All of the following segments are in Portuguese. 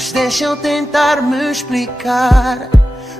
Mas deixa eu tentar me explicar.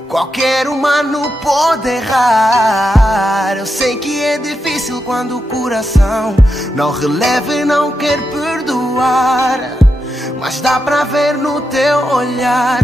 Qualquer humano pode errar. Eu sei que é difícil quando o coração não releva e não quer perdoar. Mas dá pra ver no teu olhar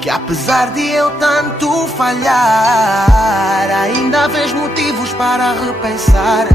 que apesar de eu tanto falhar, ainda vês motivos para repensar.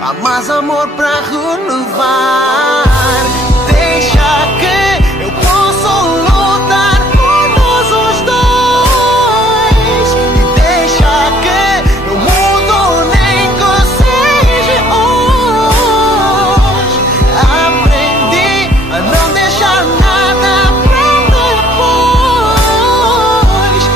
Há mais amor para renovar.